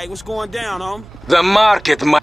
Hey, what's going down, homie? The market, my...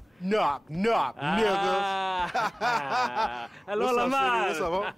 Knock, knock, Ah. Hello, What's up, Lamar. City? What's up, homie?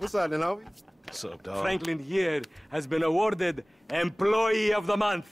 What's up, then, homie? What's up, dog? Franklin here has been awarded Employee of the Month.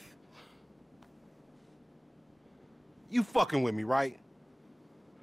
You fucking with me, right?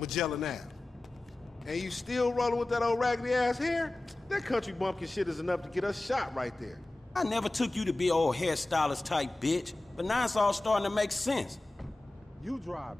Magellan Ave. And you still rolling with that old raggedy ass hair? That country bumpkin shit is enough to get us shot right there. I never took you to be old hairstylist type bitch, but now it's all starting to make sense. You driving.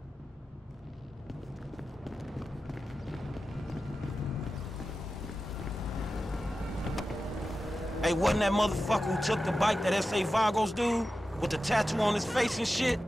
Hey, wasn't that motherfucker who took the bike that S.A. Vagos dude? With the tattoo on his face and shit?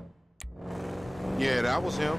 Yeah, that was him.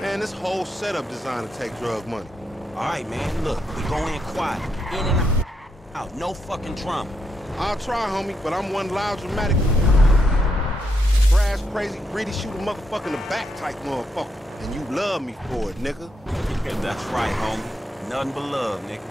Man, this whole setup designed to take drug money. Alright, man, look, we go in quiet. In and out. out. No fucking drama. I'll try, homie, but I'm one loud, dramatic, brass, crazy, greedy, shoot a motherfucker in the back type motherfucker. And you love me for it, nigga. That's right, homie. Nothing but love, nigga.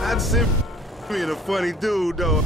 That's Simeon a funny dude, though.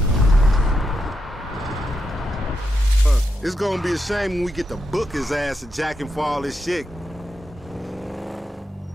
Uh, It's gonna be a shame when we get to book his ass and jack him for all this shit.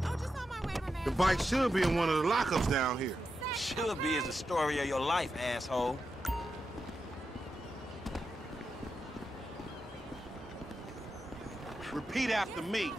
Oh, just on my way to my The bike should be in one of the lockups down here. Should be is the story of your life, asshole. Repeat after me.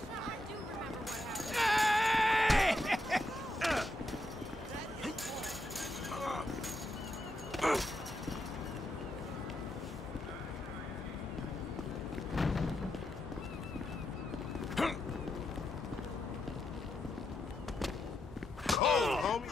Oh, homie.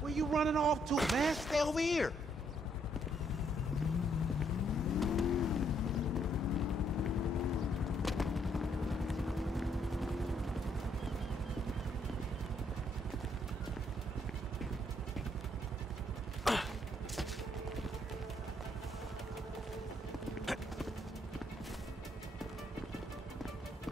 Where you to, man? Stay over here.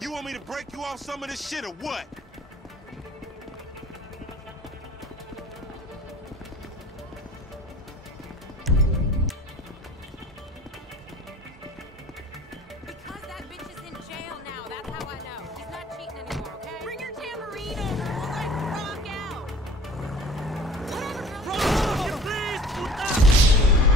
You want me to break you off some of this shit or what?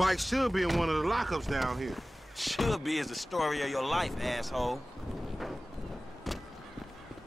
Bike should be in one of the lockups down here. Should be is the story of your life, asshole.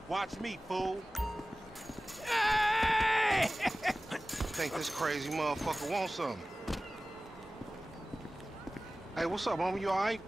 Watch me, fool. Hey! Think this crazy motherfucker wants something. Hey, what's up, homie? You all right?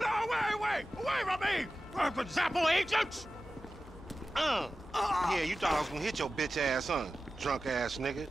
No, wait, wait! Away from me! We're for example, agents! Uh. Yeah, you thought I was gonna hit your bitch ass, huh? Drunk ass nigga.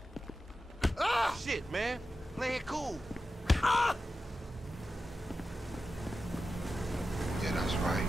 Ah! Shit, man. Play it cool. Ah! Yeah, that's right.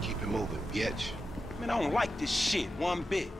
Keep it moving, bitch. Man, I don't like this shit one bit.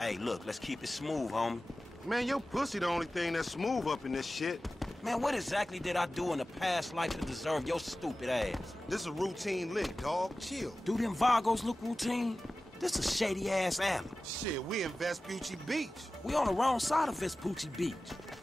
Hey, look, let's keep it smooth, homie. Man, your pussy the only thing that's smooth up in this shit. Man, what exactly did I do in a past life to deserve your stupid ass? This is a routine lick, dog. Chill. Do them Vagos look routine? This a shady-ass alley. Shit, we in Vespucci Beach. We on the wrong side of Vespucci Beach.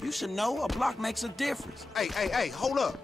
You should know a block makes a difference. Hey, hey, hey, hold up.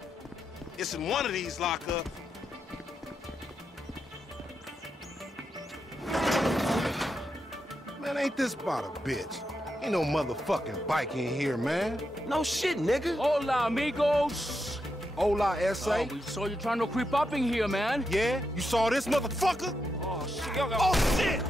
It's in one of these lockups. Man, ain't this about a bitch? Ain't no motherfucking bike in here, man. No shit, nigga. Hola, amigos. Hola, S.A. Oh, we saw you trying to creep up in here, man. Yeah? You saw this motherfucker? Oh, shit. Oh, shit!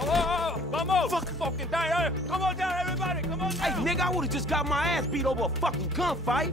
Oh, oh, oh, vamos. Fuck. Fucking down. Eh? Come on down, everybody. Come on down. Hey, nigga, I would've just got my ass beat over a fucking gunfight.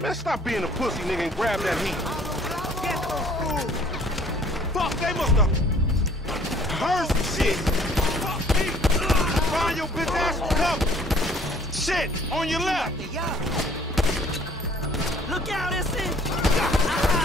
Man, stop being a pussy, nigga, and grab that heat. Fuck, they must have heard some shit. Fuck me. Find your bitch ass some cover. Shit, on your left. Look out, it's it.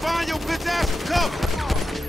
Find your bitch ass some cover.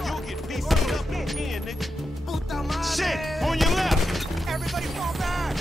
You'll get PC'd up in here, nigga. Shit, on your left. Everybody fall back.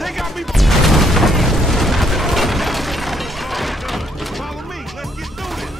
They got me. Follow me. Let's get through this.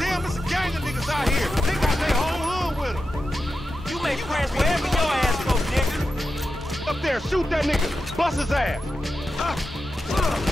Damn, it's a gang of niggas out here. They got their whole hood with them. You make friends wherever your ass go, nigga. Up there, shoot that nigga. Bust his ass. Uh, uh.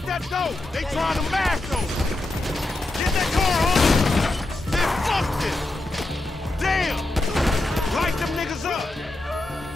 Check that door. They trying to mash on. Get that car, homie. Man, fuck this. Damn. Light them niggas up.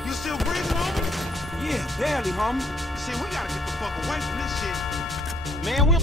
You still breathing, homie? Yeah, barely, homie. Shit, we gotta get the fuck away from this shit. Man, we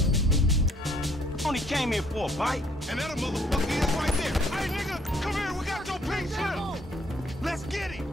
only came here for a bite. And that a motherfucker is right there. Hey, nigga, come here. We got your pink slip. Let's get him.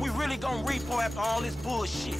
We really gonna repo after all this bullshit.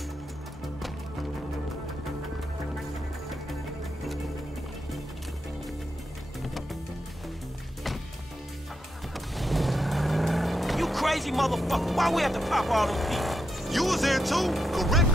Crazy motherfucker. Why we have to pop all them people? You was there too, correct?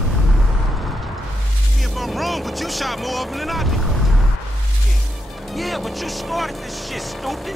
See if I'm wrong, but you shot more of them than I did. Yeah, but you started this shit, stupid.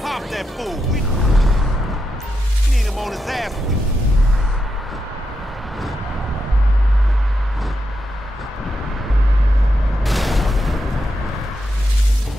Pop that fool. We need him on his ass.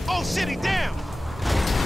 Oh shit, he down.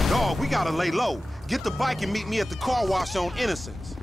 Dog, we gotta lay low. Get the bike and meet me at the car wash on Innocence.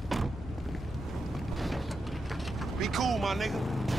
Be cool, my nigga.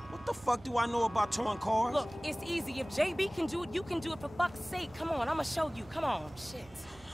What the fuck do I know about towing cars? Look, it's easy. If JB can do it, you can do it for fuck's sake. Come on, I'ma show you. Come on. Shit.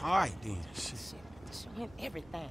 All right, then. Shit. Shit. Show him everything.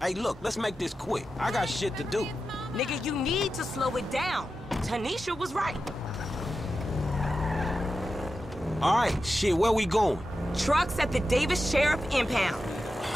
Hey, look, let's make this quick. I got shit to do. Nigga, you need to slow it down. Tanisha was right. All right, shit, where we going? Trucks at the Davis Sheriff Impound.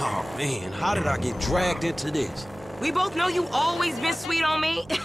Oh, man, how did I get dragged into this? We both know you always been sweet on me.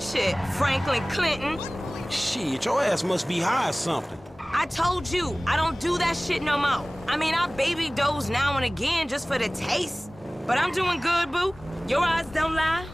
Shit, Franklin Clinton. Shit, your ass must be high or something. I told you, I don't do that shit no more. I mean, I baby doze now and again just for the taste. But I'm doing good, boo. Your eyes don't lie.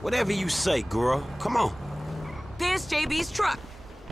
Whatever you say, girl. Come on. There's JB's truck.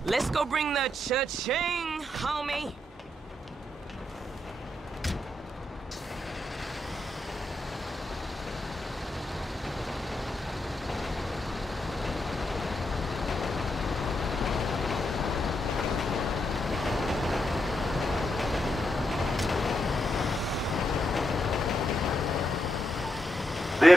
Let's go bring the cha-ching, homie.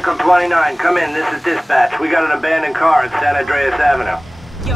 Vehicle 29, come in. This is dispatch. We got an abandoned car at San Andreas Avenue. Yo,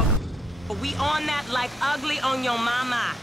we on that like ugly on your mama.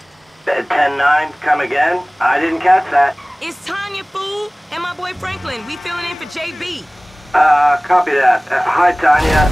Uh, 10-9, come again? I didn't catch that. It's Tanya, fool, and my boy Franklin. We filling in for JB. Uh, copy that. Uh, hi, Tanya.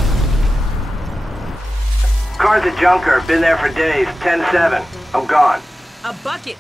Car's a junker. Been there for days. 10-7. I'm gone. A bucket.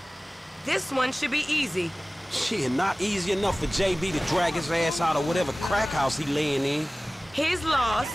This one should be easy. Shit, not easy enough for JB to drag his ass out of whatever crack house he laying in. His loss,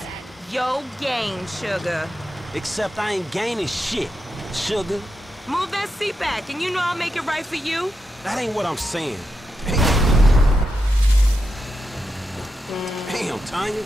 your gain, sugar. Except I ain't gaining shit, sugar. Move that seat back, and you know I'll make it right for you. That ain't what I'm saying. Damn, Tanya.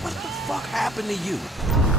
What the fuck happened to you?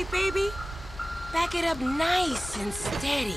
Aight, baby. Back it up nice and steady.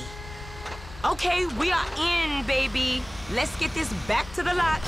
Okay, we are in, baby. Let's get this back to the lot.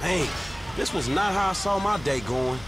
Hey, this was not how I saw my day going.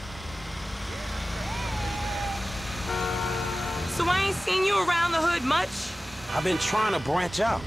So I ain't seen you around the hood much? I've been trying to branch out.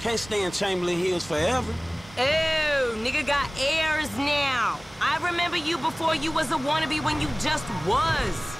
Can't stay in Chamberlain Hills forever. Oh, nigga got airs now. I remember you before you was a wannabe when you just was.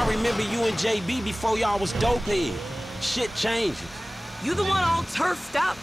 I remember you and JB before y'all was dopehead. Shit changes. You the one all turfed up.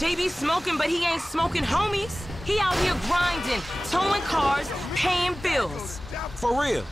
JB smoking, but he ain't smoking homies. He out here grinding, towing cars, paying bills. For real.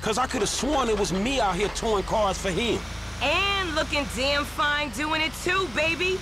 Cause I could have sworn it was me out here towing cars for him. And looking damn fine doing it too, baby.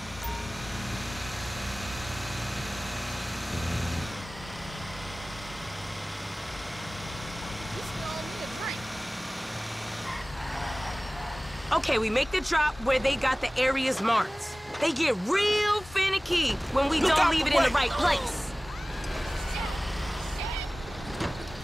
Okay, we make the drop where they got the areas marked. They get real finicky when we Look don't leave it in the right place.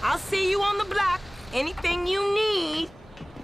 I'll see you on the block. Anything you need,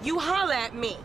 you holler at me.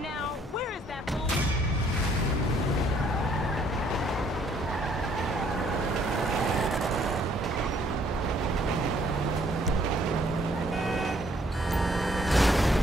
Now, where is that fool?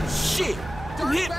Shit! You hit me!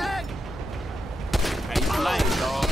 Hey, you lame, dog.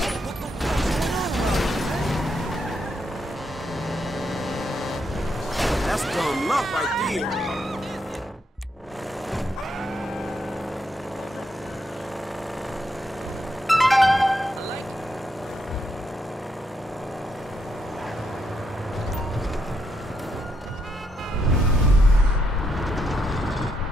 Luck right there.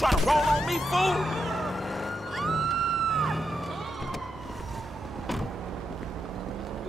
Trying to roll on me, fool?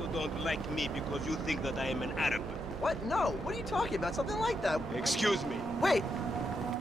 You don't like me because you think that I am an Arab. What? No. What are you talking about? Something like that. Excuse me. Wait.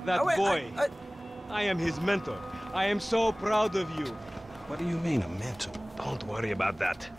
That Oh, wait, boy. I, I, I am his mentor. I am so proud of you. What do you mean, a mentor? Don't worry about that.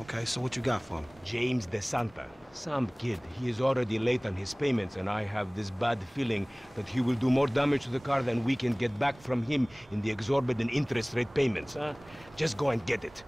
Okay, so what you got for me? James DeSanta. Some kid. He is already late on his payments, and I have this bad feeling that he will do more damage to the car than we can get back from him in the exorbitant interest rate payments, huh? Just go and get it.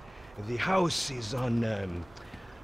The house is on, um,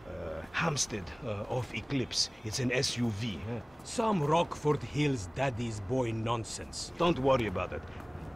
uh, Hampstead, uh, off Eclipse. It's an SUV, huh? Some Rockford Hills daddy's boy nonsense. Don't worry about it.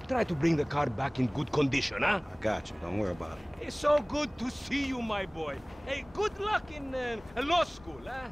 Try to bring the car back in good condition, huh? I got you. Don't worry about it. It's so good to see you, my boy. Hey, good luck in uh, law school, huh?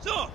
So,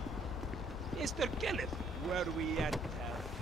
Mr. Kenneth, where we at uh,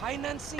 financing?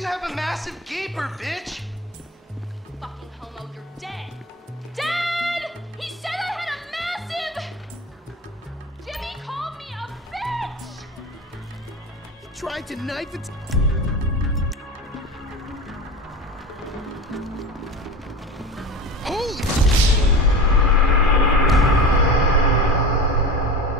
You have a massive gaper, bitch. Fucking homo, you're dead. Dad! He said I had a massive. Jimmy called me a bitch. He tried to knife it.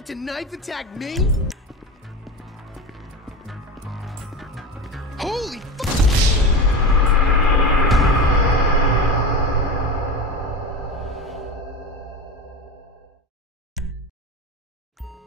Tried to knife attack me? Holy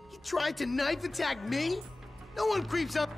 He tried to knife attack me? No one creeps up.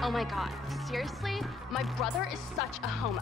Oh my god, seriously? My brother is such a homo.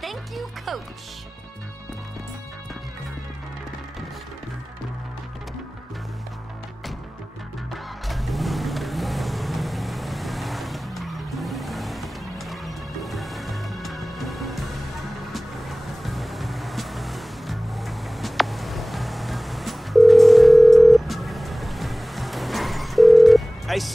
Thank you, coach.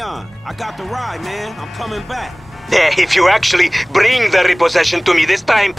Hey, Simeon, I got the ride, man. I'm coming back. Eh, if you actually bring the repossession to me this time.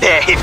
Eh, if.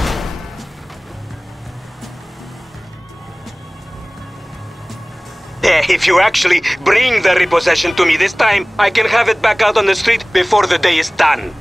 Eh, if you actually bring the repossession to me this time, I can have it back out on the street before the day is done.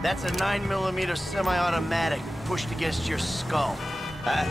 That's a 9mm semi-automatic pushed against your skull. Huh?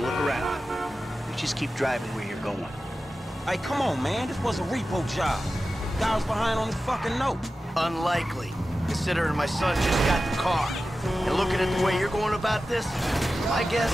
Look around. You just keep driving where you're going. Hey, come on, man. This was a repo job. Guy was behind on his fucking note. Unlikely, considering my son just got the car. And looking at the way you're going about this, I guess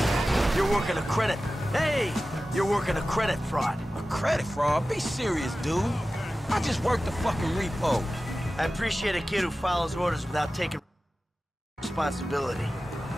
you're working a credit. Hey, you're working a credit fraud. A credit fraud? Be serious, dude. I just worked the fucking repo. I appreciate a kid who follows orders without taking responsibility.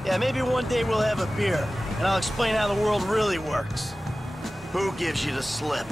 Yeah, maybe one day we'll have a beer, and I'll explain how the world really works. Who gives you the slip?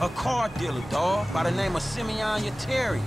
A car dealer, dawg, by the name of Simeon Yetarian.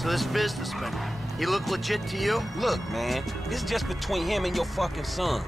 So this businessman, he look legit to you? Look, man, it's just between him and your fucking son.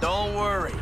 Don't worry.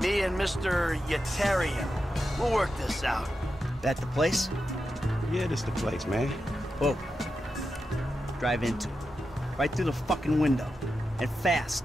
Me and Mr. Yetarian, we'll work this out. That the place? Yeah, this the place, man. Whoa. Drive into it. Right through the fucking window. And fast.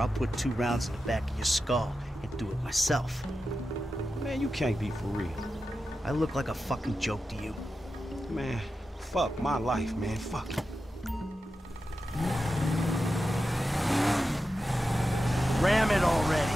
Or I'll put two rounds in the back of your skull and do it myself. Man, you can't be for real. I look like a fucking joke to you. Man, fuck my life, man. Fuck it. Ram it already.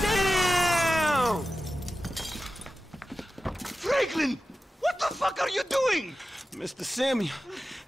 Damn! Franklin! What the fuck are you doing? Mr. Simeon,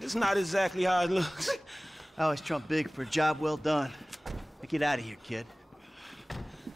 it's not exactly how it looks. I always trump big for a job well done. Now get out of here, kid.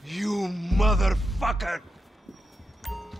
You motherfucker!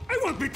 I won't be...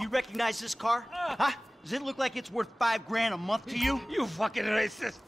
You recognize this car? Huh? Does it look like it's worth five grand a month to you? You fucking racist!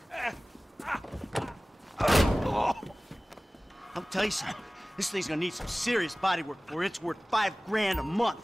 Tell you something. This thing's gonna need some serious body work before it's worth five grand a month.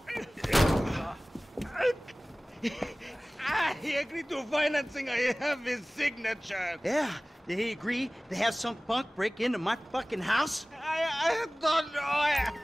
Ah, he agreed to financing. I have his signature. Yeah, did he agree to have some punk break into my fucking house? I, I don't know.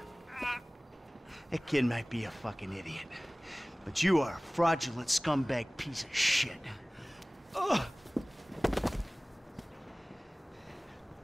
That kid might be a fucking idiot. But you are a fraudulent scumbag piece of shit. Ugh.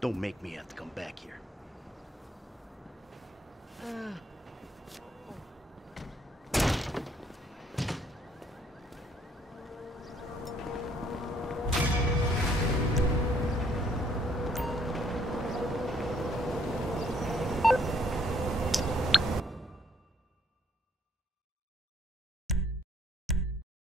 Don't make me have to come back here. Uh.